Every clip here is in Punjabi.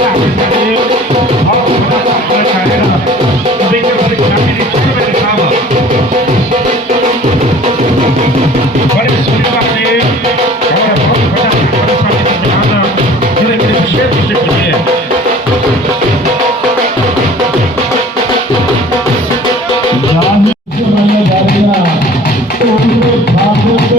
Yeah.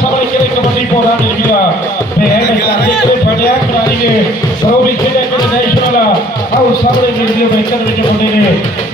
ਸਭਲ ਕਿਲੇ ਕਬੱਡੀ ਪੋਰਾ ਮਿਲਿਆ ਤੇ ਇਹ ਸਾਡੇ ਕੋਲ ਫੜਿਆ ਖਿਡਾਰੀ ਨੇ। ਸਰੋਵੀ ਕਿਲੇ ਕੋਲ ਨੈਸ਼ਨਲ ਆਉ ਸਭਲ ਮਿਲ ਗਿਆ ਵੇਚਣ ਵਿੱਚ ਮੁੰਡੇ ਨੇ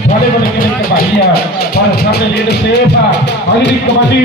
ਬੜੇ ਬੜੇ ਕਿਹੜੇ ਕਬਾਈ ਆ ਪਰ ਸਾਹਮਣੇ ਲੀਡ ਸੇਫ ਆ ਅਗਲੀ ਕਬੱਡੀ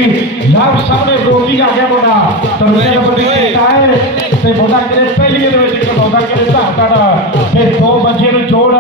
ਲਵ ਸਾਹਮਣੇ ਰੋਕੀ ਆ ਗਿਆ ਮੁੰਡਾ ਤਰਲੇ ਕਬੱਡੀ ਕੀਤਾ ਹੈ ਤੇ ਮੁੰਡਾ ਕਿਹੜੇ ਪਹਿਲੀ ਦੇ ਵਿੱਚ ਕਬਾਉਂਦਾ ਕਿਹੜੇ ਧਾਟਾ ਫਿਰ ਦੋ ਬੱਚੇ ਨੂੰ ਜੋੜ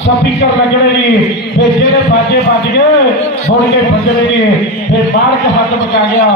ਸਪੀਕਰ ਲੱਗਣੇ ਨਹੀਂ ਫਿਰ ਜਿਹੜੇ ਬਾਜੇ ਵੱਜ ਗਏ ਮੁੜ ਕੇ ਵੱਜਣੇ ਨਹੀਂ ਫਿਰ ਬਾਹਰ ਕੇ ਹੱਥ ਮਕਾ ਗਿਆ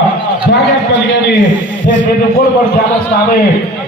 ਜਾ ਗਿਆ ਗਲੀਆਂ ਨਹੀਂ ਫਿਰ ਮੈਨੂੰ ਕੋਲ ਕੋਲ ਜਾਣਾ ਸਤਾਵੇ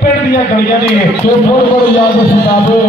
ਪਿੰਡ ਦੀਆਂ ਗਲੀਆਂ ਨਹੀਂ ਤੇ ਥੋੜ ਥੋੜ ਯਾਦ ਸਤਾਵੇ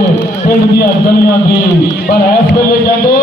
ਪਿੰਡ ਦੀਆਂ ਗਲੀਆਂ ਦੀ ਪਰ ਇਸ ਵੇਲੇ ਕਹਿੰਦੇ,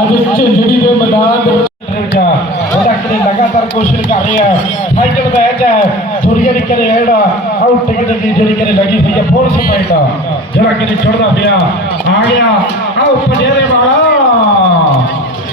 ਅੱਜ ਝਿੰਜੜੀ ਦੇ ਮੈਦਾਨ ਦੇ ਵਿੱਚ ਜਾ ਲਗਾਤਾਰ ਕੋਸ਼ਿਸ਼ ਕਰ ਰਿਹਾ ਸਾਈਕਲ ਮੈਚ ਹੈ ਥੋੜੀ ਜਿਹੀ ਕਰੇ ਜਿਹੜਾ ਆਊਟ ਟਿਕਟ ਜਿਹੜੀ ਕਰੇ ਲੱਗੀ ਹੋਈ ਹੈ ਫੋਰਸ ਪੁਆਇੰਟ ਜਿਹੜਾ ਕਿਤੇ ਚੜਦਾ ਪਿਆ, ਆ ਗਿਆ। ਆਓ ਪਜੇਰੇ ਵਾਲਾ।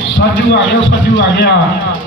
ਸਾਜੂ ਆ ਗਿਆ, ਸਾਜੂ ਆ ਗਿਆ।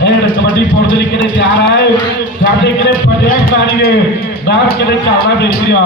ਇਹ ਕਬੱਡੀ ਫੋਰ ਦੇ ਕਿਤੇ ਤਿਆਰ ਆਏ ਸਾਡੇ ਕਿਤੇ ਪਜੇ ਖਿਡਾਰੀ ਨੇ ਨਾਲ ਕਿਤੇ ਚੱਲਣਾ ਮਿਲ ਗਿਆ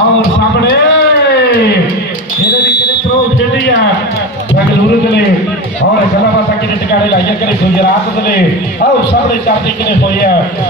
ਆਓ ਸਾਹਮਣੇ। ਇਹਦੇ ਵੀ ಚೆಲ್ಲಿಯ ಬೆಂಗಳೂರದಲ್ಲಿ ಅವರ ಜಲಪಾತಕ್ಕಿನ ಠಿಕಾಣಿಲ್ಲ ಎಕರೆ ಗುಜರಾತದಲ್ಲಿ ಅವು ಸಬಳ ಕಾರ್ತಿಕಿನ ಸೋಯ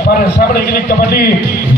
पर ಸಬಳಗಿನ ಕಬಡ್ಡಿ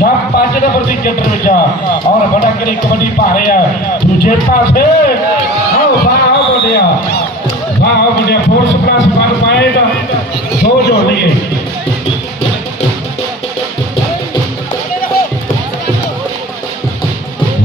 ಜಾ ಪಾಂಚನ ಪ್ರತಿ ಕ್ಷೇತ್ರ ਵਿੱਚ ಅವರ ಬಡಕಿನ ಕಬಡ್ಡಿ ਭਾਰੇ ਆ ਦੂਜੇ ਪਾਸੇ ਆਓ ਬਾਹੋ ਬੋਲਿਆ ਬਾਹੋ ਬੋਲਿਆ ਫੋਰਸ ਪਲਸ ਬਣ ਪਾਏਗਾ ਸੋ ਜੋੜੀਏ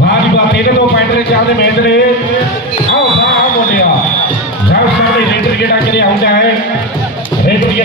वाली बात इन्हें तो पैंट चाहते मेहनत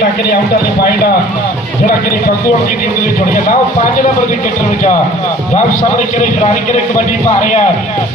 ਜਿਹੜਾ ਕਿ ਆਊਟਰ ਦੀ ਫਾਈਟ ਜਿਹੜਾ ਕਿ ਕੰਦੂਰ ਦੀ ਟੀਮ ਜੁੜ ਗਿਆ ਨਾ ਉਹ ਪੰਜ ਨੰਬਰ ਦੀ ਕਿੱਟ ਵਿੱਚ ਆ ਆ ਜਦ ਸਾਡੇ ਖਿਡਾਰੀ ਕਿਨੇ ਕਬੱਡੀ ਪਾ ਰਿਹਾ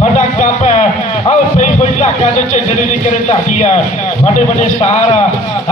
ਵੱਡਾ ਕੱਪ ਹੈ। ਆਓ ਪਈ ਹੋਈ ਇਲਾਕਾ ਦੇ ਝੰਡੇ ਦੀ ਕਿਨੇ ਧਰਤੀ ਆ? ਵੱਡੇ ਵੱਡੇ ਸਟਾਰ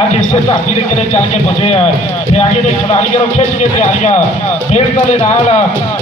ਅੱਜ ਇਸੇ ਧਰਤੀ ਦੇ ਕਿਨੇ ਚੱਲ ਕੇ ਪੁੱਜੇ ਆ? ਤੇ ਅੱਗੇ ਦੇ ਖਿਡਾਰੀ ਕਰੋ ਖਿੱਚ ਕੇ ਤਿਆਰੀਆਂ। ਮਿਹਨਤਾਂ ਦੇ ਨਾਲ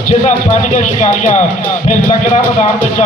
ਜਿਹਦਾ ਫੱਟ ਕੇ ਸ਼ਿਕਾਰੀਆਂ। ਫਿਰ ਲੱਗਣਾ ਮੈਦਾਨ ਵਿੱਚ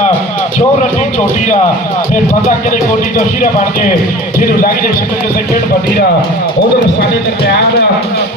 ਜੋ ਰੱਟੀ ਚੋਟੀ ਆ, ਫਿਰ ਬੰਦਾ ਕਿਤੇ ਗੋਡੀ ਤੋਂ ਸ਼ੀਰਾ ਬਣ ਕੇ, ਜਿਹਨੂੰ ਲੱਗ ਜੇ ਸਿੱਧ ਕਿਸੇ ਖੇਡ ਵੱਡੀ ਦਾ ਉਧਰ ਸਾਡੇ ਤੇ ਪਿਆਰ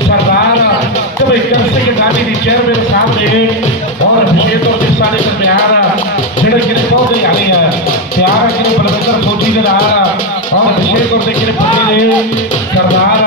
ਸਰਦਾਰ ਕਬਈ ਸਿੰਘ ਗਾਂਧੀ ਦੀ ਚੇਅਰਮੈਨ ਸਾਹਿਬ ਨੇ ಆದೇಶ ಮ್ಯಾರ ಗಿಡಕ್ಕಿನ ಪೌಡಿ ಅಲೆಯ ಪ್ಯಾರಕ್ಕಿನ ಪರಮೇಶ್ವರ ಸೋಚಿಗರ ಆರ और अभिषेक और देखने पहुँचे सरदार,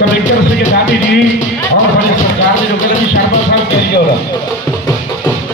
कलेक्टर से दादी जी और बड़े सरकार ने जो कि शर्मा साहब के लिए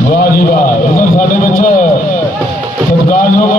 वाह जी वाह। इधर साढ़े बच्चे सरदार लोग।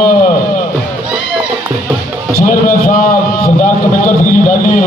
चेयरमैन साहब, सरदार कलेक्टर की डाली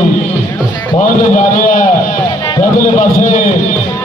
पहुँचने जा रहे हैं। ਅਗਲੇ ਪਾਸੇ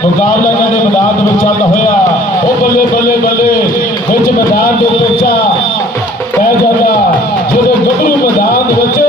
ਮੁਕਾਬਲਾ ਇਹਨਾਂ ਦੇ ਮੈਦਾਨ ਦੇ ਵਿੱਚ ਚੱਲਦਾ ਹੋਇਆ। ਉਹ ਬੱਲੇ ਬੱਲੇ ਬੱਲੇ ਵਿੱਚ ਮੈਦਾਨ ਦੇ ਵਿੱਚ ਪੈ ਜਾਂਦਾ। ਜਿਹਦੇ ਗੱਭਰੂ ਮੈਦਾਨ ਦੇ ਵਿੱਚ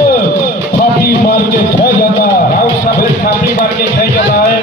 ਫਾਟੀ ਮਾਰ ਕੇ ਖਹਿ ਜਾਂਦਾ। ਆਓ ਸਭ ਖਾਪੀ ਮਾਰ ਕੇ ਸਹੀ ਜਾਂਦਾ ਹੈ।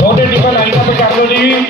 ਦੋਨੇ ਟੀਮਾਂ ਲਾਈਨ ਅਪ ਕਰ ਲਓ ਜੀ।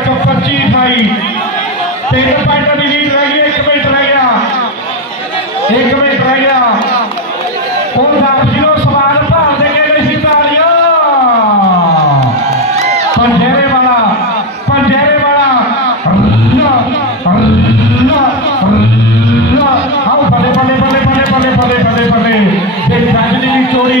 চৌরি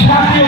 সাথে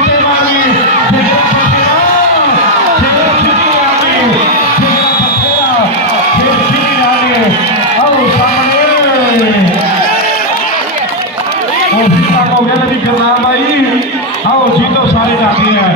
ਆਓ ਜੀ ਤੋਂ ਸਾਰੇ ਜਾਂਦੇ ਆ।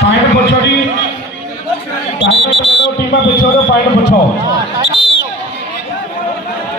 ਪਾਇਨ ਪੁੱਛੋ ਜੀ। ਪਾਇਨ ਤੋਂ ਲੋ ਟੀਮਾਂ ਪਿੱਛੋਂ ਦਾ ਪਾਇਨ ਪੁੱਛੋ।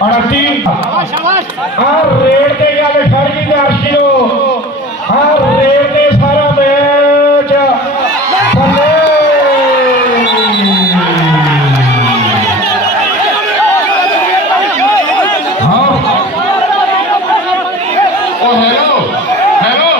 38 ਆ ਰੇਡ ਤੇ ਗੱਲ ਖੜ ਗਈ ਤੇ ਅਰਸ਼ੀਓ ਰੇਡ ਤੇ ਸਾਰਾ ਮੈਚ ਥੱਲੇ ਹਾਂ ਓ ਹੈਲੋ ਹੈਲੋ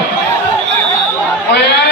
ਓ ਯਾਰ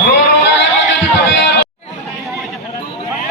ਰੋ ਰੋ ਕੇ ਲੱਗੇ ਜਿੱਤਦੇ ਯਾਰ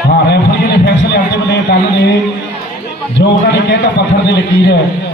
ਹਾਂ ਰੈਫਰੀ ਨੇ ਫੈਸਲੇ ਆਉਂਦੇ ਬਲੇ ਕੱਲ ਨੇ ਜੋ ਉਹਨਾਂ ਨੇ ਕਹਿਤਾ ਪੱਥਰ ਦੇ ਲਕੀਰ ਹੈ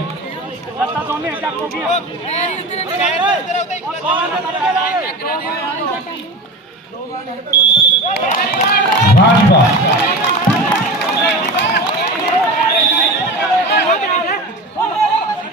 ਵਾਹ ਜੀ ਵਾਹ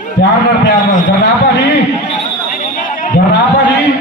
ਪਿਆਰ ਨਾਲ ਪਿਆਰ ਨਾਲ ਗਰਨਾ ਭਾਜੀ ਗਰਨਾ ਭਾਜੀ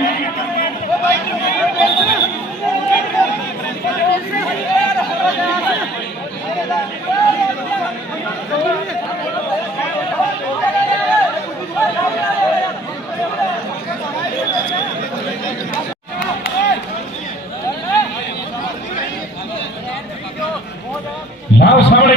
ਲਓ ਸਾਹਮਣੇ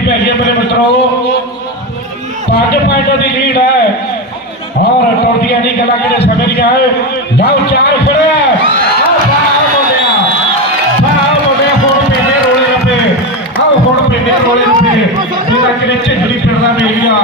ਕਿਹੜੇ ਕਬੱਡੀ ਪੈ ਮੇਰੇ ਮਿੱਤਰੋ। ਪੰਜ ਪੁਆਇੰਟਾਂ ਦੀ ਲੀਡ ਹੈ। ਔਰ ਟੋਟੀਆਂ ਦੀ ਗੱਲਾਂ ਕਿਹੜੇ ਸਮੇਂ ਦੀਆਂ ਹੈ ਲਓ, ਚਾਰ ਖੜੇ ਰੋਲੇ ਰੱਪੇ ਆਓ ਹੁਣ ਪੀਂਦੇ ਰੋਲੇ ਰੱਪੇ ਜਿਹੜਾ ਕਿਹੜੇ ਝਿੰਜੜੀ ਫਿਰਦਾ ਮੇਰੀਆ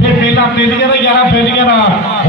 ਤੇ ਮੇਲਾ ਮੇਲੀਆਂ ਦਾ ਯਾਰਾ ਫੇਲੀਆਂ ਦਾ।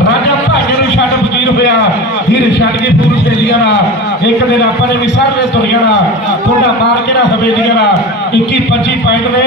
ਰਾਜਾ ਭਾਗੇ ਨੂੰ ਛੱਡ ਫਕੀਰ ਹੋਇਆ ਹੀਰ ਛੱਡ ਕੇ ਪੂਰ ਸੇਲੀਆਂ ਦਾ ਇੱਕ ਦਿਨ ਆਪਾਂ ਨੇ ਵੀ ਸਾਰੇ ਤੁਰੀਆਂ ਦਾ ਤੁਹਾਡਾ ਮਾਰ ਕੇ ਨਾ ਹਵੇਲੀਆਂ ਦਾ 21 25 ਪੁਆਇੰਟ ਨੇ।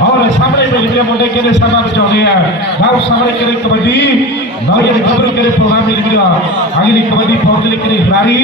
ਔਰ ਸਾਹਮਣੇ ਮਿਲਦੇ ਮੁੰਡੇ ਕਿਹਦੇ ਸਮਾਂ ਬਚਾਉਂਦੇ ਆ। ਲਓ ਸਾਹਮਣੇ ਕਿਹੜੇ ਕਬੱਡੀ। ਲਓ ਜਿਹੜੇ ਖਬਰ ਕਿਹੜੇ ਪ੍ਰੋਗਰਾਮ ਮਿਲ ਗਿਆ ਅਗਲੀ ਕਬੱਡੀ ਪਹੁੰਚ ਲਈ ਕਿਹੜੇ ਖਿਡਾਰੀ?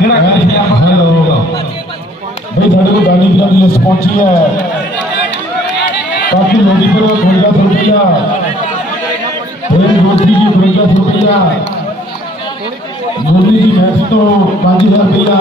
ਜਿਹੜਾ ਕਿਹੜੇ ਸ਼ਿਆਰ ਹੈਲੋ ਬਈ ਸਾਡੇ ਕੋਲ ਦਾਨੀ ਵੀਰਾਂ ਦੀ ਲਿਸਟ ਪਹੁੰਚੀ ਹੈ। ਕਾਫੀ ਲੋੜੀ ਪਰ 52 ਰੁਪਇਆ ਫਿਰ ਰੋਟੀ ਦੀ 52 ਰੁਪਇਆ ਗੋਲੀ ਦੀ ਮੈਚ ਤੋਂ 5000 ਰੁਪਇਆ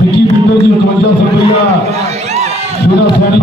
ਵਿੱਕੀ ਬਿੰਦਰ ਜੀ 51 ਰੁਪਇਆ ਸੁਰਾ ਸੈਣੀ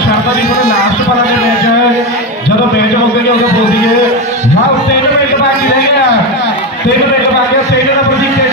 ਸ਼ਰਤਾਂ ਦੀ ਕੋਲ ਲਾਸਟ ਵਾਲਾ ਦੇ ਮੈਚ ਹੈ ਜਦੋਂ ਮੈਚ ਮੁੱਕੇਗਾ ਉਦੋਂ ਬੋਲੀਏ। ਲਾਓ ਤਿੰਨ ਮਿੰਟ ਬਾਕੀ ਰਹਿ ਗਿਆ। ਤਿੰਨ ਮਿੰਟ ਬਾਕੀ ਹੈ, ਨੰਬਰ ਦੀ ਖੇਡ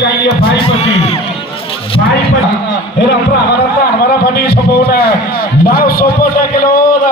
ਚਾਹੀਦੀ ਹੈ ਭਾਈ ਪੱਟੀ ਭਾਈ ਪੱਟੀ ਇਹਦਾ ਭਰਾਵਾ ਦਾ ਧਾਰਵਾ ਦਾ ਸਪੋਰਟ ਹੈ। ਲਾਓ ਸਪੋਰਟ ਹੈ ਕਿਲੋਰ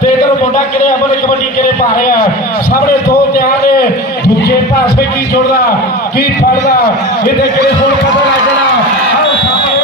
ਤੇ ਇਧਰ ਮੁੰਡਾ ਕਿਰੇ ਅਮਰ ਕਬੱਡੀ ਕਿਰੇ ਪਾ ਰਿਹਾ ਸਾਹਮਣੇ ਦੋ ਤਿਆਰ ਨੇ, ਦੂਜੇ ਪਾਸੇ ਕੀ ਜੁੜਦਾ, ਕੀ ਫੜਦਾ, ਇਹਦੇ ਕਿਰੇ ਹੁਣ ਪਤਾ ਲੱਗਣਾ ਆਓ ਸਾਹਮਣੇ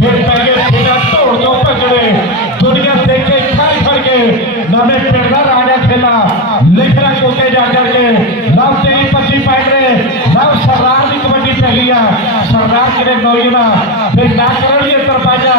ਫਿਰ ਪੈ ਗਏ ਪੂਰਾ ਢੋਲ ਤੋਂ ਭੱਜਣੇ। ਦੁਨੀਆ ਦੇਖੇ ਖਾਈ ਫੜ ਕੇ ਨਵੇਂ ਪਿੰਡ ਦਾ ਰਾਜਾ ਖੇਲਾ ਲਿਖਣਾ ਕੋਕੇ ਜਾ ਜਾ ਕੇ ਨਵ ਤੇਰੀ 25 ਪੈਣੇ ਨਵ ਸਰਦਾਰ ਦੀ ਕਬੱਡੀ ਪੈ ਗਈ ਆ। ਸਰਦਾਰ ਕਿਹੜੇ ਨੌਜਵਾਨਾ ਫਿਰ ਨਾ ਕਰਨਗੇ ਤਰਪਾਜਾ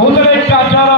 ਉਧਰੇ ਕਾਜਰ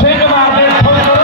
ਸਿੰਘ ਮਾਰਦੇ ਠੋਕਰ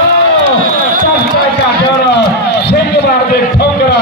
ਚੱਲਦਾ ਕਾਜਰ ਸਿੰਘ ਮਾਰਦੇ ਠੋਕਰ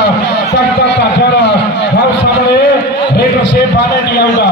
ਚੱਲਦਾ ਕਾਜਰ ਨਵ ਸਾਹਮਣੇ ਰੇਡਰ ਸੇ ਬਾਨੇ ਨਹੀਂ ਆਉਂਦਾ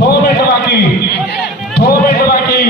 2 ਮਿੰਟ ਬਾਕੀ 2 ਮਿੰਟ ਬਾਕੀ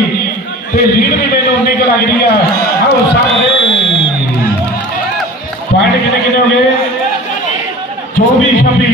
ਤੇ ਲੀਡ ਵੀ ਮੈਨੂੰ ਉਨੀ ਕੁ ਲੱਗਦੀ ਆ ਆਓ ਸਾਹਮਣੇ ਪੁਆਇੰਟ ਕਿੰਨੇ ਕਿੰਨੇ ਹੋ ਗਏ 24 26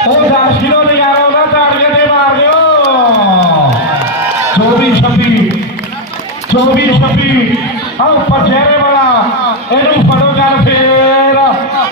ਉਹ 10 ਕਿਲੋ ਨਜ਼ਾਰਾ ਉਹਦਾ ਤਾੜੀਆਂ ਤੇ ਮਾਰ ਦਿਓ 24 26 24 26 ਆਓ ਪਛੇਰੇ ਵਾਲਾ ਇਹਨੂੰ ਫੜੋ ਗੱਲ ਫੇਰ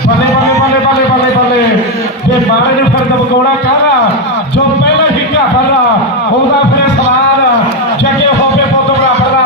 ਬੱਲੇ ਬੱਲੇ ਬੱਲੇ ਬੱਲੇ ਬੱਲੇ ਬੱਲੇ ਤੇ ਮਾਰੇ ਨੇ ਫਿਰ ਦਬਕੋੜਾ ਕਾਹਦਾ ਜੋ ਪਹਿਲਾਂ ਹਿੱਕਾ ਫੜਾ ਉਹਦਾ ਫਿਰ ਸਵਾਰ ਜੱਗੇ ਹੋਪੇ ਪੁੱਤ ਬਰਾਬਰ ਦਾ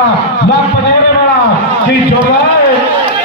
ਨਾ ਪਨੇਰੇ ਵਾਲਾ ਕੀ ਜੋਗਾ ਏ,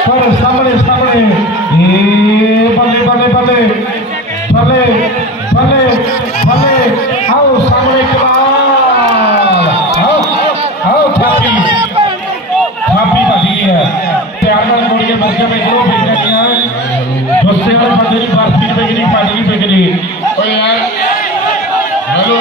ਪਰ ਸਾਹਮਣੇ ਸਾਹਮਣੇ ਏ ਬੱਲੇ ਬੱਲੇ ਬੱਲੇ ਬੱਲੇ ਬੱਲੇ ਬੱਲੇ ਆਓ ਸਾਹਮਣੇ ਕਮਾਲ ਆਓ ਆਓ ਥਾਪੀ ਥਾਪੀ ਵੱਜੀ ਹੈ ਪਿਆਰ ਨਾਲ ਕੁੜੀਆਂ ਮਰਜ਼ੀਆਂ ਵਿੱਚ ਉਹ ਵੇਚ ਰਹੀਆਂ ਗੁੱਸੇ ਵਾਲੇ ਬੰਦੇ ਦੀ ਬਰਫੀ ਵੇਚਣੀ ਪਾਣੀ ਵੇਚਣੀ ਓ ਯਾਰ ਹੈਲੋ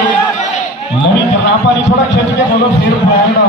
ਨਹੀਂ ਜਨਾਬ ਪਾਣੀ ਥੋੜਾ ਖਿੱਚ ਕੇ ਬੋਲੋ ਫਿਰ ਫੈਲਣਾ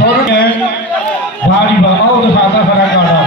ਹੋਰ ਹੈ ਬਾਰੀ ਬਾਬਾ ਉਹ ਦਿਖਾਤਾ ਸਾਰਾ ਕਾੜਾ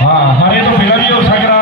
ਹਾਂ ਹਰੇ ਤੋਂ ਬਿਨਾਂ ਵੀ ਹੋ ਸਕਦਾ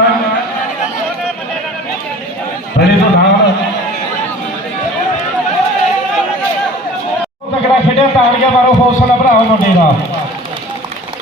ਹਰੇ ਤੋਂ ਨਾਲ ਤਕੜਾ ਖੇਡਿਆ ਤਾੜੀਆਂ ਹੌਸਲਾ ਭਰਾਓ ਮੁੰਡੇ ਦਾ।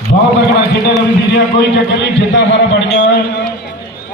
ਬਹੁਤ ਤਕੜਾ ਖੇਡੇ ਲਵੀ ਵੀਰਿਆ ਕੋਈ ਚੱਕਰ ਨਹੀਂ, ਜਿੱਦਾਂ ਸਾਰਾ ਬੜੀਆਂ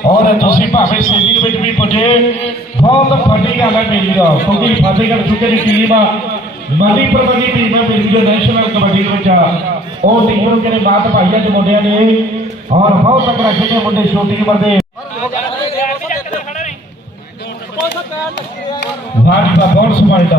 ਔਰ ਤੁਸੀਂ ਭਾਵੇਂ ਸੇਮੀ ਵਿੱਚ ਵੀ ਪੁੱਜੇ, ਬਹੁਤ ਵੱਡੀ ਗੱਲ ਹੈ ਮੇਰੀ ਦਾ ਕਿਉਂਕਿ ਫਤਿਹਗੜ੍ਹ ਚੁੱਕੇ ਦੀ ਟੀਮ ਆ, ਮਲੀ ਪ੍ਰਬੰਧੀ ਟੀਮ ਹੈ ਮੇਰੀ ਜੋ ਨੈਸ਼ਨਲ ਕਬੱਡੀ ਵਿੱਚ ਆ, ਉਹ ਟੀਮ ਕਿਹਨੇ ਬਾਤ ਪਾਈ ਅੱਜ ਮੁੰਡਿਆਂ ਨੇ। ਔਰ ਬਹੁਤ ਤਕੜਾ ਖੇਡੇ ਮੁੰਡੇ, ਛੋਟੀ ਉਮਰ ਦੇ। ਵਾਜੀ ਦਾ ਬਹੁਤ ਸਮਾਈਦਾ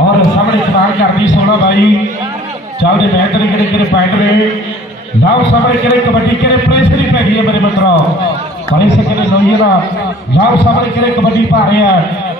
ਔਰ ਸਾਹਮਣੇ ਸਵਾਲ ਕਰਦੀ ਸੋਨਾ ਬਾਈ। ਚੱਲਦੇ ਮੈਚ ਕਿਹੜੇ ਕਿਹੜੇ ਪੁਆਇੰਟ ਨੇ? ਲਾਓ ਸਾਹਮਣੇ ਕਿਹੜੇ ਕਬੱਡੀ, ਕਿਹੜੇ ਪ੍ਰੈਸ ਪੈ ਗਈ ਹੈ ਮੇਰੇ ਮਿੱਤਰੋ? ਬੜੇ ਸਕੇ ਨੋਈਏ ਦਾ ਲਾਓ ਸਾਹਮਣੇ ਕਿਹੜੇ ਕਬੱਡੀ ਪਾ ਰਿਹਾ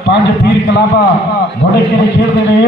ਪੰਜ ਪੀਰ ਕਲਾਬਾ ਬੜੇ ਕਿਹੜੇ ਖੇਡਦੇ ਨੇ?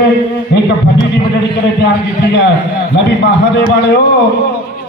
ਇੱਕ ਫੱਡੀ ਟੀਮ ਜਿਹੜੀ ਕਿਹੜੇ ਤਿਆਰ ਕੀਤੀ ਹੈ? ਲੈ ਵੀ ਮਹਾਦੇਵ ਵਾਲਿਓ,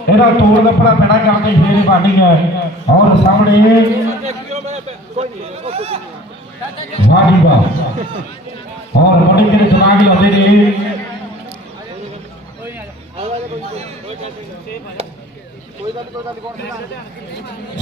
ਇਹਦਾ ਤੋੜ ਲੱਪੜਾ ਪੈਣਾ ਕਰਦੇ ਫੇਰ ਹੀ ਬਾਣੀ ਹੈ। ਔਰ ਸਾਹਮਣੇ, ਵਾਹ ਜੀ ਵਾਹ ਔਰ ਬੜੇ ਕਿਹੜੇ ਦਿਮਾਗ ਲਾਉਂਦੇ ਨੇ?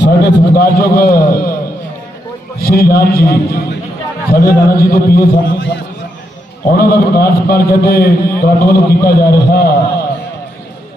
ਸਾਡੇ ਸਤਿਕਾਰਯੋਗ ਸ਼੍ਰੀ ਰਾਮ ਜੀ, ਸਾਡੇ ਨਾਨਾ ਜੀ ਦੇ ਪੀਏ ਸਾਹਿਬ ਉਹਨਾਂ ਦਾ ਵਿਕਾਸ ਸਨਮਾਨ ਕਹਿੰਦੇ ਤੁਹਾਡੇ ਵੱਲੋਂ ਕੀਤਾ ਜਾ ਰਿਹਾ।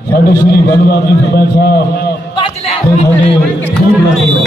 ਸਾਡੇ ਸ਼੍ਰੀ ਬਲਰਾਮ ਜੀ ਸਰਪੰਚ ਸਾਹਿਬ ਭੱਜ ਤੇ ਸਾਡੇ ਸੂਰ ਵੱਲੋਂ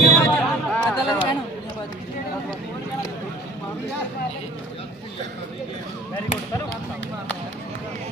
ਅਦਲ ਕਹਿਣਾ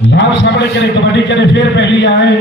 ਲਾਭ ਸਾਹਮਣੇ ਕਿਹੜੇ ਕਬੱਡੀ ਕਿਹੜੇ ਫੇਰ ਪਹਿਲੀ ਆਏ।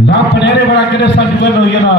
ਲਾਭ ਪਨੇਰੇ ਵਾਲਾ ਕਿਹੜੇ ਸੰਜੂਗਨ ਹੋਈ ਨਾ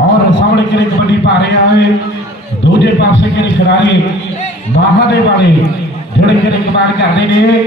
ਔਰ ਸਾਹਮਣੇ ਕਿਹੜੇ ਕਬੱਡੀ ਪਾ ਆਏ। ਦੂਜੇ ਪਾਸੇ ਕਿਹੜੇ ਖਿਡਾਰੀ ਬਾਹਾਂ ਦੇ ਵਾਲੇ, ਜਿਹੜੇ ਕਿਹੜੇ ਕਮਾਲ ਕਰਦੇ ਨੇ।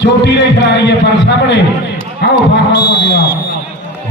ਚੋਟੀ ਦੇ ਖਿਡਾਰੀ ਹੈ ਪਰ ਸਾਹਮਣੇ ਆਓ ਬਾਹਾਂ ਮੁੰਡਿਆ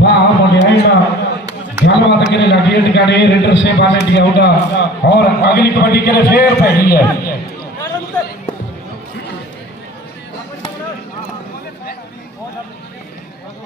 ਵਾਹ ਮੁੰਡਿਆ ਇਹਦਾ। ਗੱਲਬਾਤ ਕਿਹੜੇ ਲੱਗੀ, ਟਿਕਾਣੇ, ਰੇਡਰ ਸੇ ਬਾਲੇ ਡਿਆਉਦਾ ਔਰ ਅਗਲੀ ਕਬੱਡੀ ਕਿਹੜੇ ਫੇਰ ਪੈ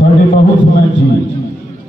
ਸਾਡੇ ਬਾਬੂ ਸਰਪੰਚ ਜੀ।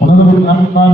ਉਹਨਾਂ ਦਾ ਵੀ ਸਨਮਾਨ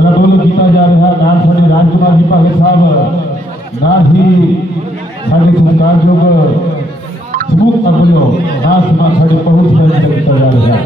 ਰਬੋਲ ਕੀਤਾ ਜਾ ਰਿਹਾ। ਨਾਲ ਸਾਡੇ ਰਾਜਕੁਮਾਰ ਜੀ ਭਾਗੇ ਸਾਹਿਬ, ਨਾਲ ਹੀ ਸਾਡੇ ਸਤਿਕਾਰਯੋਗ ਸਮੂਹ ਅਗਲਿਓ ਨਾਲ ਸਮਾਂ ਸਾਡੇ ਬਾਬੂ ਸਰਪੰਚ ਦਾ ਕੀਤਾ ਜਾ ਰਿਹਾ।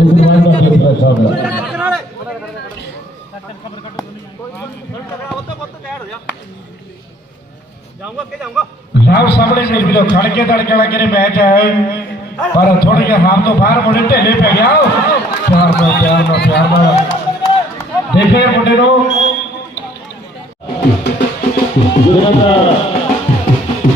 ਇਸ ਨੂੰ ਦਾ ਫੈਸਲਾ ਸਾਹਿਬ। ਦਾ ਲਾਭ ਸਾਹਮਣੇ ਮੇਰੇ ਵੀਰੋ ਖੜ ਕੇ ਤੜਕੇ ਵਾਲਾ ਕਿਹੜੇ ਮੈਚ ਹੈ ਪਰ ਥੋੜੇ ਜਿਹਾ ਹਾਰ ਤੋਂ ਬਾਹਰ ਮੁੰਡੇ ਢੇਲੇ ਪੈ ਗਿਆ। ਪਿਆਰ ਨਾਲ ਪਿਆਰ ਨਾਲ ਪਿਆਰ ਨਾਲ। ਦੇਖੋ ਮੁੰਡੇ ਨੂੰ। ਜਿਹੜਾ ਦਾ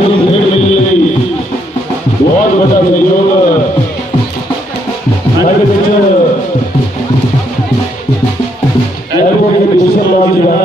ਨੂੰ ਖੇਡ ਮਿਲਣ ਲਈ ਬਹੁਤ ਵੱਡਾ ਸਹਿਯੋਗ ਸਾਡੇ ਵਿੱਚ ਐਡਵੋਕੇਟ ਕਿਸ਼ਨ ਲਾਲ ਜੀ ਦਾ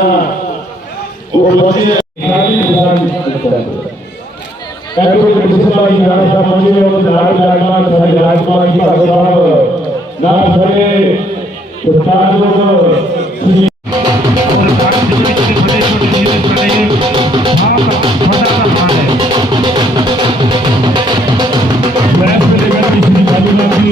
ਉਹ ਬਹੁਤ ਐਡਵੋਕੇਟ ਕਿਸ਼ਨ ਲਾਲ ਜੀ ਦਾ ਸਾਹਿਬ ਮੰਗੀ ਉਹਨਾਂ ਦੇ ਨਾਲ ਰਾਜਮਾਨ ਸਾਡੇ ਰਾਜਮਾਨ ਜੀ ਭਾਗੋ ਸਾਹਿਬ ਨਾਲ ਸਾਡੇ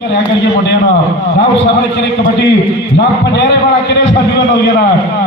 ਕਰਿਆ ਕਰੀਏ ਮੁੰਡਿਆਂ ਦਾ ਲਾਭ ਸਾਹਮਣੇ ਕਿਹੜੇ ਕਬੱਡੀ ਲਾਭ ਪੰਡੇਰੇ ਵਾਲਾ ਕਿਹੜੇ ਸੰਜੂਗਨ ਹੋਈ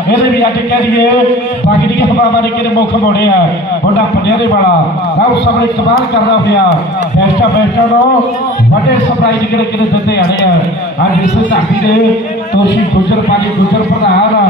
ਇਹਦੇ ਵੀ ਅੱਜ ਕਹਿ ਦਈਏ, ਬਾਕੀ ਹਵਾਵਾਂ ਦੇ ਕਿਹੜੇ ਮੁੱਖ ਮੋੜੇ ਆ? ਮੁੰਡਾ ਪੰਡੇਰੇ ਵਾਲਾ। ਲਾਭ ਸਾਹਮਣੇ ਕਮਾਲ ਕਰਦਾ ਪਿਆ। ਫੈਸਟਾ ਫੈਸਟਾ ਨੂੰ ਵੱਡੇ ਸਰਪ੍ਰਾਈਜ਼ ਕਿਹੜੇ ਕਿਹੜੇ ਦਿੱਤੇ ਆਣੇ ਆ। ਅੱਜ ਇਸ ਧਰਤੀ ਦੇ ਤੋਸ਼ੀ ਗੁਜਰ ਪਾਲੀ ਗੁਜਰ ਪ੍ਰਧਾਨ ਆ,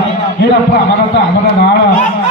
ਭਰਾਵਾਂ ਦਾ ਧਰਮ ਦਾ ਨਾਲ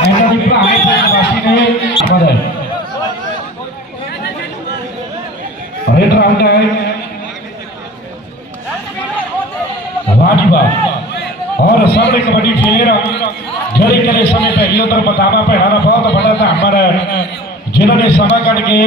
ਇਹਨਾਂ ਦੀ ਭਰਾਵਾਂ ਦੇ ਵਾਸੀ ਨੇ। ਪਰ ਰੇਡ ਰਾਉਂਡ ਹੈ। ਵਾਹ ਔਰ ਸਾਹਮਣੇ ਕਬੱਡੀ ਫੇਰ ਜਿਹੜੀ ਕਦੇ ਸਮੇਂ ਪੈ ਗਈ ਉਧਰ ਬਤਾਵਾ ਭੈਣਾਂ ਦਾ ਬਹੁਤ ਵੱਡਾ ਧੰਨਵਾਦ ਹੈ। ਜਿਨ੍ਹਾਂ ਨੇ ਸਮਾਂ ਕੱਢ ਕੇ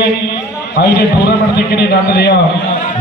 ਅੱਜ ਦੇ ਟੂਰਨਾਮੈਂਟ ਦੇ ਕਿਹੜੇ ਆਨੰਦ ਲਿਆ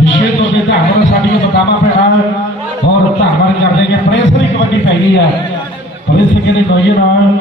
ਵਿਸ਼ੇ ਤੋਂ ਤੇ ਧੰਨਵਾਦ ਸਾਡੀਆਂ ਬਤਾਵਾਂ ਪੈਣਾ ਔਰ ਧੰਨਵਾਦ ਕਰਦੇ ਕਿ ਪ੍ਰੈਸ ਦੀ ਕਬੱਡੀ ਪੈ ਆ। ਪ੍ਰੈਸ ਕਿਨੇ ਨੋਈ ਨਾਲ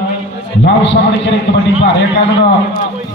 ਲਾਭ ਸਾਹਮਣੇ ਕਿਨੇ ਕਬੱਡੀ ਭਾਰਿਆ ਕਰਨ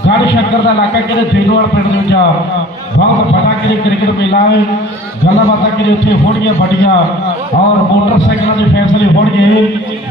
ਗੜ ਸ਼ੰਕਰ ਦਾ ਇਲਾਕਾ ਕਿਨੇ ਤੇਲਵਾਲ ਪਿੰਡ ਦੇ ਵਿੱਚ ਬਹੁਤ ਵੱਡਾ ਕਿਨੇ ਕ੍ਰਿਕਟ ਮੇਲਾ ਹੈ? ਗੱਲਾਂ ਬਾਤਾਂ ਕਿਨੇ ਉੱਥੇ ਹੋਣਗੀਆਂ ਵੱਡੀਆਂ? ਔਰ ਮੋਟਰਸਾਈਕਲਾਂ ਦੇ ਫੈਸਲੇ ਹੋਣਗੇ।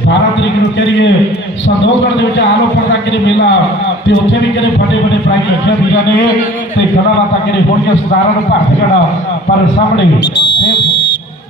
12 ਤਰੀਕ ਨੂੰ ਕਰੀਏ ਸੰਦੋਗੜ ਦੇ ਵਿੱਚ ਆਲੋਪਰ ਦਾ ਕਿਨੇ ਮੇਲਾ? ਤੇ ਉੱਥੇ ਵੀ ਕਿਹੜੇ ਵੱਡੇ ਵੱਡੇ ਪ੍ਰਾਈਜ਼ ਰੱਖਿਆ ਵੀਰਾਂ ਨੇ? ਤੇ ਗੱਲਾਂ ਬਾਤਾਂ ਕਿਨੇ ਹੋਣਗੀਆਂ? ਸਤਾਰਾਂ ਨੂੰ ਭਰਤ ਗੜਾ ਪਰ ਸਾਹਮਣੇ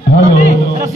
ਸਿਰਫ ਹੈਲੋ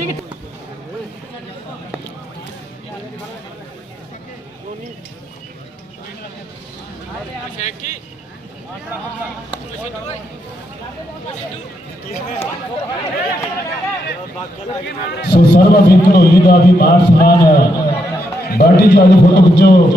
ਸੋ ਸਰਵਾ ਵੀ ਘੜੋਲੀ ਦਾ ਵੀ ਮਾਨ ਸਨਮਾਨ ਹੈ ਬਾਟੀ ਜੀ ਆਲੂ ਫੋਟੋ ਖਿੱਚੋ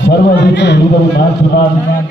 ਸਰਵਾ ਵੀ ਘੜੋਲੀ ਦਾ ਵੀ ਮਾਨ ਸਨਮਾਨ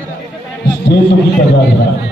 ਸਟੇਜ ਤੋਂ ਕੀਤਾ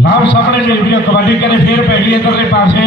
ਲਾਭ ਸਾਹਮਣੇ ਮਿਲ ਕਬੱਡੀ ਕਰੇ ਫੇਰ ਪੈ ਗਈ ਇਧਰਲੇ ਪਾਸੇ।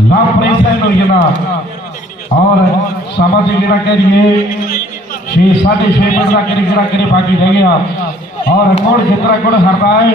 ਲਾਭ ਪ੍ਰੈਸਰ ਨੂੰ ਜਨਾ ਔਰ ਸਮਾਂ ਤੇ ਜਿਹੜਾ ਕਹਿ ਰਹੀਏ 6 6.5 ਮਿੰਟ ਦਾ ਕਿਰੇ ਜਿਹੜਾ ਕਿਰੇ ਬਾਕੀ ਰਹਿ ਗਿਆ। ਔਰ ਕੌਣ ਜਿੱਤਰਾ ਕੌਣ ਹਰਦਾ ਹੈ,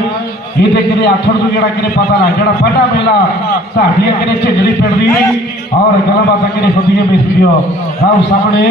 ਇਹ ਤੇ ਕਿਰੇ ਆਖਰ ਨੂੰ ਜਿਹੜਾ ਕਿਰੇ ਪਤਾ ਲੱਗ, ਜਿਹੜਾ ਵੱਡਾ ਮੇਲਾ ਤੁਹਾਡੀਆਂ ਕਿਰੇ ਝਿਜੜੀ ਪਿੰਡ ਦੀ। ਔਰ ਗੱਲਬਾਤਾਂ ਕਿਰੇ ਹੁੰਦੀਆਂ ਮਿਸ ਵੀਡੀਓ ਲਾਭ ਸਾਹਮਣੇ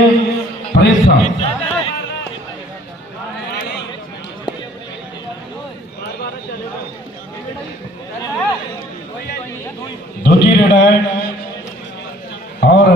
ਪ੍ਰੈਸ ਦੂਜੀ ਰੇਡ ਹੈ ਔਰ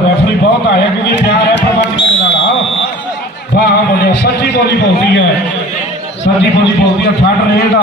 ਰੈਫਰੀ ਬਹੁਤ ਕਿਉਂਕਿ ਪਿਆਰ ਹੈ ਪ੍ਰਬੰਧਕ ਦੇ ਨਾਲ। ਵਾਹ ਬੋਲਿਆ ਸੱਚੀ ਬੋਲੀ ਬੋਲਦੀ ਹੈ। ਸੱਚੀ ਬੋਲੀ ਬੋਲਦੀ ਹੈ ਥਰਡ ਰੇਡ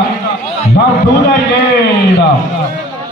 ਨਾ ਦੂੜਾ ਹੀ ਦਾ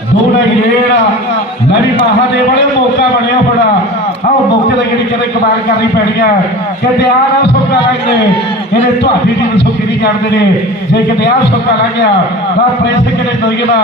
ਦੂੜਾ ਹੀ ਰੇਡ ਨਵੀ ਮਹਾਦੇਵ ਵਾਲੇ ਮੌਕਾ ਬਣਿਆ ਬੜਾ ਆਓ ਮੌਕੇ ਦਾ ਜਿਹੜੀ ਕਿਤੇ ਕਮਾਲ ਕਰਨੀ ਪੈਣੀ ਹੈ ਕਿਤੇ ਆ ਨਾ ਸੁੱਕਾ ਲੱਗ ਇਹਨੇ ਤੁਹਾਡੀ ਟੀਮ ਸੁੱਕੀ ਨਹੀਂ ਜਾਣਦੇ ਨੇ? ਜੇ ਕਿਤੇ ਆ ਸੁੱਕਾ ਲੱਗ ਗਿਆ, ਤਾਂ ਪ੍ਰੈਸ ਕਿਤੇ ਦੋਈਏ ਨਾ?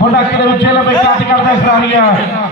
ਮੁੰਡਾ ਕਿਤੇ ਵਿੱਚ ਲੰਮੇ ਕੱਟ ਕਰਦਾ ਖਿਡਾਰੀਆਂ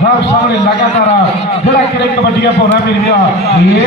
ਸਭ ਸਾਹਮਣੇ ਲਗਾਤਾਰ ਜਿਹੜਾ ਕਿਤੇ ਕਬੱਡੀਆਂ ਪਾਉਣਾ ਮੇਰੀਆਂ ਇਹ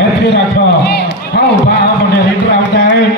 ਇੱਥੇ ਰੱਖੋ। ਆਓ ਬਾਹਰ ਮੁੰਡੇ ਰੇਡਰ ਆਉਂਦਾ ਹੈ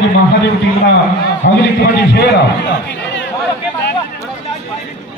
ਔਰ ਪਾਣੀ ਜਿਹੜੀ ਟੀਮ ਦਾ ਅਗਲੀ ਕਬੱਡੀ ਫੇਰ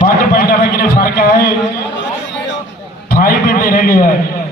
ਪੰਜ ਪੁਆਇੰਟਾਂ ਦਾ ਕਿਨੇ ਫ਼ਰਕ ਹੈ 28 ਮਿੰਟ ਰਹਿ ਗਏ ਹੈ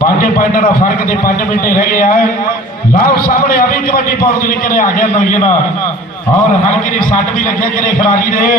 ਪੰਜ ਪੁਆਇੰਟਾਂ ਦਾ ਫ਼ਰਕ ਤੇ 5 ਮਿੰਟ ਰਹਿ ਗਏ ਹੈ ਲਾਓ ਸਾਹਮਣੇ ਆ ਵੀ ਕਬੱਡੀ ਪਾਉਣ ਦੇ ਲਈ ਆ ਗਿਆ ਨਵੀਂ ਦਾ ਔਰ ਹਲਕੀ ਦੀ ਸੱਟ ਵੀ ਲੱਗਿਆ ਕਿਨੇ ਖਿਡਾਰੀ ਦੇ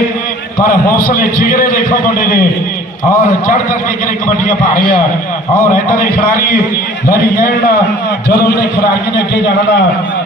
ਪਰ ਹੌਸਲੇ ਜਿਗਰੇ ਦੇਖੋ ਬੰਦੇ ਦੇ ਔਰ ਚੜ ਚੜ ਕੇ ਕਿਨੇ ਕਬੱਡੀਆਂ ਪਾ ਆ। ਔਰ ਇੱਧਰ ਦੇ ਖਿਡਾਰੀ, ਲੜੀ ਗੈਂਡ ਜਦੋਂ ਇਹਨੇ ਖਿਡਾਰੀਆਂ ਨੇ ਅੱਗੇ ਜਾਣਾ ਦਾ,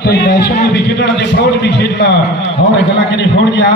ਤੇ ਨੈਸ਼ਨਲ ਵੀ ਖੇਡਣਾ ਤੇ ਫਰੋਡ ਵੀ ਖੇਡਣਾ ਔਰ ਗੱਲਾਂ ਕਿਨੇ ਹੋਣ ਗਿਆ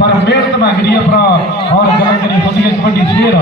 ਪਰ ਮਿਹਨਤ ਮੰਗਦੀ ਆ ਭਰਾ, ਔਰ ਗੱਲਾਂ ਕਿਨੇ ਹੁੰਦੀਆਂ ਕਬੱਡੀ ਫੇਰ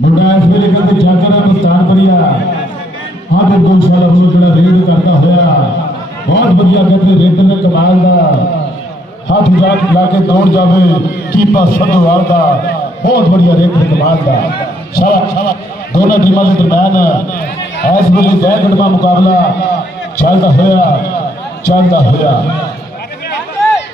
ਮੁੰਡਾ ਇਸ ਵੇਲੇ ਕਹਿੰਦੇ ਜਾਗਰਾ ਮੁਸਤਾਨ ਬਰੀਆ ਆਹ ਦੇ ਗੋਸ਼ਾਲਾ ਨੂੰ ਜਿਹੜਾ ਰੇਡ ਕਰਦਾ ਹੋਇਆ ਬਹੁਤ ਵਧੀਆ ਕਹਿੰਦੇ ਰੇਡਰ ਨੇ ਕਮਾਲ ਦਾ ਹੱਥ ਜਾ ਕੇ ਲਾ ਕੇ ਦੌੜ ਜਾਵੇ ਕੀਪਾ ਸੰਧਵਾਲ ਦਾ ਬਹੁਤ ਵਧੀਆ ਰੇਡਰ ਕਮਾਲ ਦਾ ਸ਼ਾਬਾਸ਼ ਸ਼ਾਬਾਸ਼ ਦੋਨਾਂ ਟੀਮਾਂ ਦੇ ਦਰਮਿਆਨ ਇਸ ਵੇਲੇ ਜੈ ਗੜਮਾ ਮੁਕਾਬਲਾ ਚੱਲਦਾ ਹੋਇਆ ਚੱਲਦਾ ਹੋਇਆ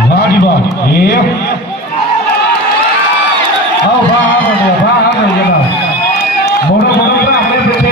ਵਾਹ ਜੀ ਵਾਹ ਇਹ ਆਓ ਵਾਹ ਬੋਲੇ ਵਾਹ ਬੋਲੇ ਨਾ ਮੋੜੋ ਮੋੜੋ ਭਰਾ ਆਪਣੇ ਪਿੱਛੇ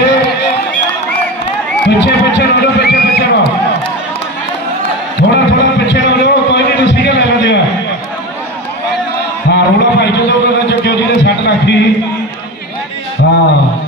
ਪਿੱਛੇ ਪਿੱਛੇ ਰੋੜੋ ਪਿੱਛੇ ਪਿੱਛੇ ਰੋ ਥੋੜਾ ਥੋੜਾ ਪਿੱਛੇ ਰੋੜੋ ਕੋਈ ਨਹੀਂ ਤੁਸੀਂ ਕਿ ਲੈ ਲੈਂਦੇ ਆ ਹਾਂ ਰੋੜਾ ਭਾਈ ਜਦੋਂ ਉਹਦਾ ਚੁੱਕਿਓ ਜਿਹਦੇ ਸੱਟ ਲੱਗੀ ਹਾਂ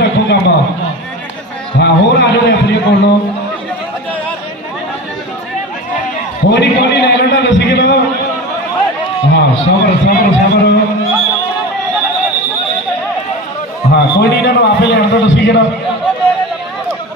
ਖਿੱਚ ਰੱਖੋ ਕੰਮ। ਹਾਂ, ਹੋਰ ਆ ਜਾਓ ਰੈਫਰੀ ਕੋਲੋਂ ਕੋਈ ਨਹੀਂ ਕੋਈ ਲੈ ਲੈਣਾ ਦੱਸੀ ਕਿ ਲੋ ਹਾਂ, ਸਬਰ ਸਬਰ ਸਬਰ। ਹਾਂ, ਕੋਈ ਨਹੀਂ, ਇਹਨਾਂ ਨੂੰ ਆਪੇ ਲੈਣ ਤੋਂ ਦੱਸੀ ਕਿ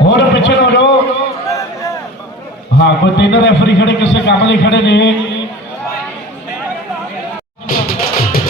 ਹੋਰ ਪਿੱਛੇ ਹੋ ਜਾਓ ਹਾਂ, ਕੋਈ ਤਿੰਨ ਰੈਫਰੀ ਖੜੇ, ਕਿਸੇ ਕੰਮ ਲਈ ਖੜੇ ਨੇ।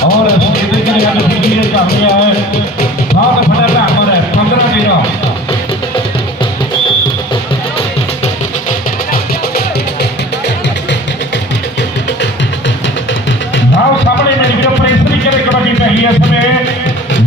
ਔਰ ਇਹਦੇ ਜਿਹੜੇ ਗੱਲ ਵੀਡੀਓ ਚੱਲ ਰਿਹਾ ਹੈ। ਬਹੁਤ ਵੱਡਾ ਧਾਮਰ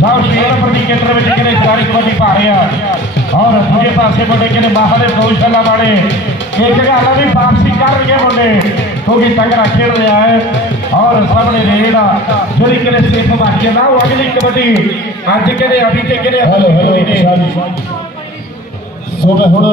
ਲਾਓ ਸ਼ੇਰ ਪ੍ਰਤੀ ਵਿੱਚ ਕਿਹੜੇ ਖਿਡਾਰੀ ਕਬੱਡੀ ਪਾ ਰਹੇ ਔਰ ਦੂਜੇ ਪਾਸੇ ਮੁੰਡੇ ਕਿਹੜੇ ਮਹਾਦੇਵ ਗਊਸ਼ਾਲਾ ਵਾਲੇ ਇਹ ਜਗ੍ਹਾ ਦਾ ਵੀ ਵਾਪਸੀ ਕਰਨਗੇ ਮੁੰਡੇ ਕਿਉਂਕਿ ਤਗੜਾ ਖੇਡ ਰਿਹਾ ਹੈ ਔਰ ਸਾਹਮਣੇ ਰੇਡ ਜਿਹੜੀ ਕਿਨੇ ਸਿਰਫ ਬਾਕੀ ਨਾ ਉਹ ਅਗਲੀ ਕਬੱਡੀ ਅੱਜ ਕਿਹੜੇ ਅਭੀ ਤੇ ਕਿਹੜੇ ਹੈਲੋ ਹੈਲੋ ਸੋ ਮੈਂ ਹੁਣ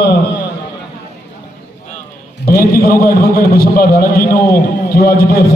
ਬੇਨਤੀ ਕਰੂੰਗਾ ਐਡਵੋਕੇਟ ਬਿਸ਼ਪਾ ਰਾਣਾ ਜੀ ਨੂੰ ਕਿ ਅੱਜ ਦੇ ਇਸ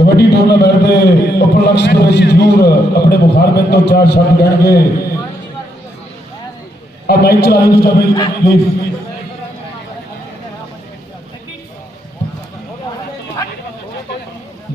ਕਬੱਡੀ ਟੂਰਨਾਮੈਂਟ ਦੇ ਉਪਲਕਸ਼ ਦੇ ਵਿੱਚ ਜ਼ਰੂਰ ਆਪਣੇ ਮੁਖਾਰਬਿੰਦ ਤੋਂ ਚਾਰ ਸ਼ਬਦ ਕਹਿਣਗੇ। ਆ ਮਾਈਕ ਚਲਾ ਦਿਓ ਦੂਜਾ ਪਲੀਜ਼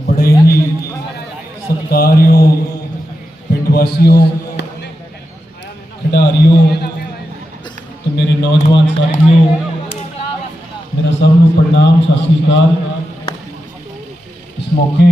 ਬੜੇ ਹੀ ਸਤਿਕਾਰਯੋਗ ਪਿੰਡ ਵਾਸੀਓ, ਖਿਡਾਰੀਓ ਤੇ ਮੇਰੇ ਨੌਜਵਾਨ ਸਾਥੀਓ, ਮੇਰਾ ਸਭ ਨੂੰ ਪ੍ਰਣਾਮ, ਸਤਿ ਸ੍ਰੀ ਅਕਾਲ। ਮੌਕੇ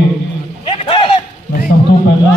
ਮੈਂ ਸਭ ਤੋਂ ਪਹਿਲਾਂ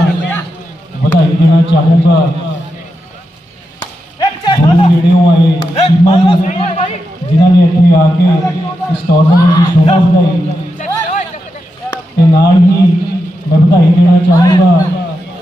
ਵਧਾਈ ਦੇਣਾ ਚਾਹੂੰਗਾ ਗੁਰੂ ਨੇੜਿਓਂ ਆਏ ਟੀਮਾਂ ਨੂੰ, ਜਿਨ੍ਹਾਂ ਨੇ ਇੱਥੇ ਆ ਕੇ ਇਸ ਟੂਰਨਾਮੈਂਟ ਦੀ ਸ਼ੋਭਾ ਵਧਾਈ। ਤੇ ਨਾਲ ਹੀ ਮੈਂ ਵਧਾਈ ਦੇਣਾ ਚਾਹੂੰਗਾ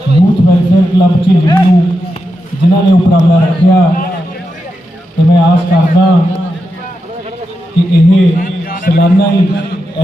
ਯੂਥ ਵੈਲਫੇਅਰ ਕਲੱਬ 'ਚ ਨੂੰ, ਜਿਨ੍ਹਾਂ ਨੇ ਉਪਰਾਲਾ ਰੱਖਿਆ। ਤੇ ਮੈਂ ਆਸ ਕਰਦਾ ਕਿ ਇਹ ਸਾਲਾਨਾ ਹੀ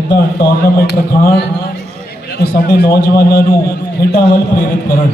ਇੱਦਾਂ ਟੂਰਨਾਮੈਂਟ ਰਖਾਣ ਤੇ ਸਾਡੇ ਨੌਜਵਾਨਾਂ ਨੂੰ ਖੇਡਾਂ ਵੱਲ ਪ੍ਰੇਰਿਤ ਕਰਨ।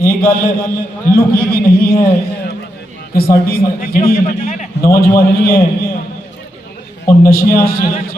ਇਹ ਗੱਲ ਲੁਕੀ ਵੀ ਨਹੀਂ ਹੈ ਕਿ ਸਾਡੀ ਜਿਹੜੀ ਨੌਜਵਾਨੀ ਹੈ, ਉਹ ਨਸ਼ਿਆਂ 'ਚ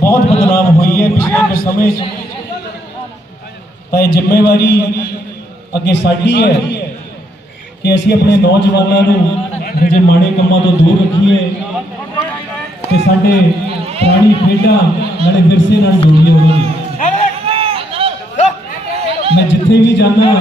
ਬਹੁਤ ਬਦਨਾਮ ਹੋਈ ਹੈ ਪਿਛਲੇ ਕੁ ਸਮੇਂ 'ਚ। ਤਾਂ ਇਹ ਜ਼ਿੰਮੇਵਾਰੀ ਅੱਗੇ ਸਾਡੀ ਹੈ ਕਿ ਅਸੀਂ ਆਪਣੇ ਨੌਜਵਾਨਾਂ ਨੂੰ ਜੇ ਮਾੜੇ ਕੰਮਾਂ ਤੋਂ ਦੂਰ ਰੱਖੀਏ। ਤੇ ਸਾਡੇ ਪੁਰਾਣੀ ਖੇਡਾਂ ਨਾਲੇ ਵਿਰਸੇ ਨਾਲ ਜੋੜੀਏ ਉਹਨਾਂ ਨੂੰ। ਮੈਂ ਜਿੱਥੇ ਵੀ ਜਾਂਦਾ,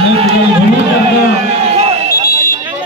ਮੈਂ ਇੱਕ ਗੱਲ ਜ਼ਰੂਰ ਕਰਦਾ।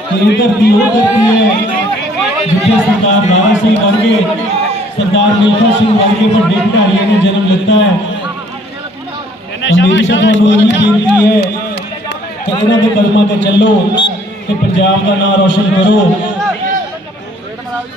ਕਿ ਇਹ ਧਰਤੀ ਉਹ ਧਰਤੀ ਹੈ ਜਿੱਥੇ ਸਰਦਾਰ ਨਾਰਾ ਸਿੰਘ ਵਰਗੇ, ਸਰਦਾਰ ਮਿਲਖਾ ਸਿੰਘ ਵਰਗੇ ਵੱਡੇ ਖਿਡਾਰੀਆਂ ਨੇ ਜਨਮ ਲਿੱਤਾ ਹੈ। ਤਾਂ ਮੇਰੀ ਤਾਂ ਤੁਹਾਨੂੰ ਇਹ ਬੇਨਤੀ ਹੈ ਕਿ ਇਹਨਾਂ ਦੇ ਕਦਮਾਂ ਤੇ ਚੱਲੋ ਤੇ ਪੰਜਾਬ ਦਾ ਨਾਮ ਰੋਸ਼ਨ ਕਰੋ।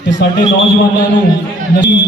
ਤੇ ਸਾਡੇ ਨੌਜਵਾਨਾਂ ਨੂੰ ਨਵੀਂ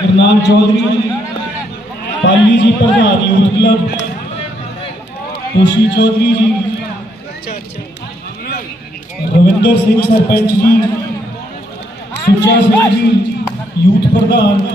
ਗੁਰਨਾਮ ਚੌਧਰੀ, ਪਾਲੀ ਜੀ ਪ੍ਰਧਾਨ ਯੂਥ ਕਲੱਬ ਖੁਸ਼ੀ ਚੌਧਰੀ ਜੀ, ਰਵਿੰਦਰ ਸਿੰਘ ਸਰਪੰਚ ਜੀ, ਸੁੱਚਾ ਸਿੰਘ ਜੀ, ਯੂਥ ਪ੍ਰਧਾਨ,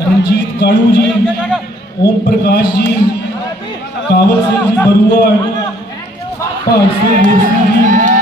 ਰਣਜੀਤ ਕਾਲੂ ਜੀ, ਓਮ ਪ੍ਰਕਾਸ਼ ਜੀ, ਕਾਵਲ ਸਿੰਘ ਜੀ, ਬਰੂਆ, ਭਾਗ ਸਿੰਘ ਗੋਸੀ ਜੀ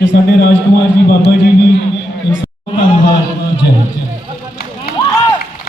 ਤੇ ਸਾਡੇ ਰਾਜਕੁਮਾਰ ਜੀ, ਬਾਬਾ ਜੀ ਵੀ ਧੰਨਵਾਦ ਜੈ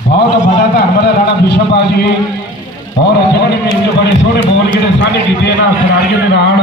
ਬਹੁਤ ਵੱਡਾ ਧੰਨਵਾਦ ਰਾਣਾ ਬਿਸ਼ਪਾਲ ਜੀ। ਔਰ ਜਿਹੜੇ ਮੇਰੇ ਬੜੇ ਸੋਹਣੇ ਬੋਲ ਕੇ ਸਾਂਝੇ ਕੀਤੇ ਨਾ, ਖਿਡਾਰੀਆਂ ਦੇ ਨਾਲ।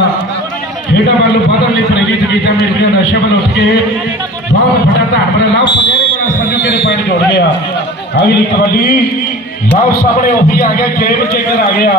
ਖੇਡਾਂ ਵੱਲ ਵਧਣ ਲਈ ਪ੍ਰੇਰਿਤ ਕੀਤਾ ਮੇਰੇ ਨਸ਼ੇ ਵੱਲ ਉੱਠ ਕੇ। ਬਹੁਤ ਵੱਡਾ ਧੰਨਵਾਦ ਹੈ। ਲਾਓ ਪੰਜੇਰੇ ਬੜਾ ਸੰਜੂ ਕੇ ਪੁਆਇੰਟ ਜੁੜ ਗਿਆ ਅਗਲੀ ਕਬੱਡੀ, ਲਾਓ, ਸਾਹਮਣੇ ਉਹੀ ਆ ਗਿਆ, ਗੇਮ ਚੇਂਜਰ ਆ ਗਿਆ।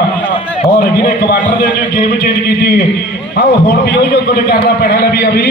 ਔਰ ਜਿਹਨੇ ਕੁਆਟਰ ਦੇ ਵਿੱਚ ਗੇਮ ਚੇਂਜ ਕੀਤੀ ਆਓ ਹੁਣ ਵੀ ਉਹੀ ਗੁੱਡ ਕਰਨਾ ਪੈਣਾ ਲੈ ਵੀ ਅਭੀ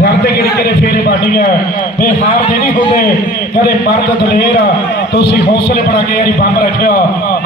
ਘਰ ਤੇ ਕਿਹੜੇ ਕਿਹੜੇ ਫੇਰੇ ਬਾਣੀ ਹੈ ਹਾਰ ਜੇ ਨਹੀਂ ਹੁੰਦੇ ਕਦੇ ਮਰਦ ਦਲੇਰ ਆ, ਤੁਸੀਂ ਹੌਸਲੇ ਬਣਾ ਕੇ ਯਾਰੀ ਬੰਬ ਰੱਖਿਆ।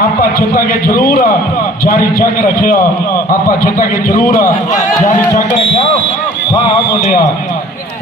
ਆਪਾਂ ਜਿੱਤਾਂਗੇ ਜ਼ਰੂਰ ਜਾਰੀ ਜੰਗ ਰੱਖਿਆ। ਆਪਾਂ ਜਿੱਤਾਂਗੇ ਜ਼ਰੂਰ ਜਾਰੀ ਜੰਗ ਰੱਖਿਆ। ਵਾਹ ਮੁੰਡਿਆ।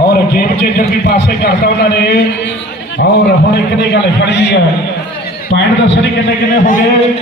ਔਰ ਗੇਮ ਚੇਂਜਰ ਵੀ ਪਾਸੇ ਕਰਤਾ ਉਹਨਾਂ ਨੇ। ਔਰ ਹੁਣ ਇੱਕ ਦੀ ਗੱਲ ਖੜੀ ਹੈ ਪੁਆਇੰਟ ਦੱਸਣੀ ਕਿੰਨੇ ਕਿੰਨੇ ਹੋ ਗਏ?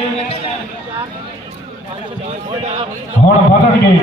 ਹੁਣ ਵਧਣਗੇ।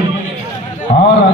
ਔਰ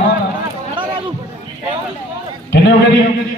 ਕਿੰਨੇ ਹੋ ਗਏ ਜੀ?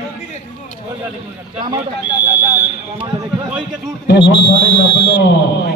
ਤੇ ਹੁਣ ਸਾਡੇ ਕਲੱਬ ਵੱਲੋਂ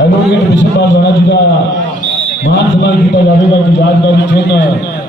ਐਡਵੋਕੇਟ ਬਿਸ਼ਪਾ ਰਾਣਾ ਜੀ ਦਾ ਮਾਨ ਸਨਮਾਨ ਕੀਤਾ ਜਾਵੇਗਾ ਕਿ ਯਾਦਗਾਰੀ ਚਿੰਨ੍ਹ